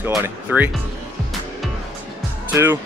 Let's go, Eddie. Three, two,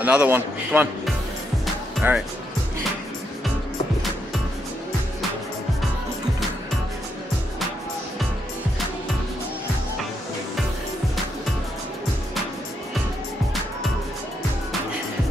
another one. Come on. All right.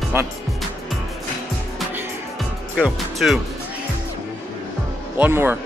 Come on. Go. Two. One more.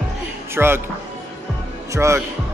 Shrug. Shrug.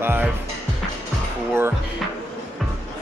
Five, four,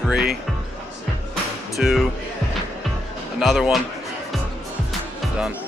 three, two, another one. Done.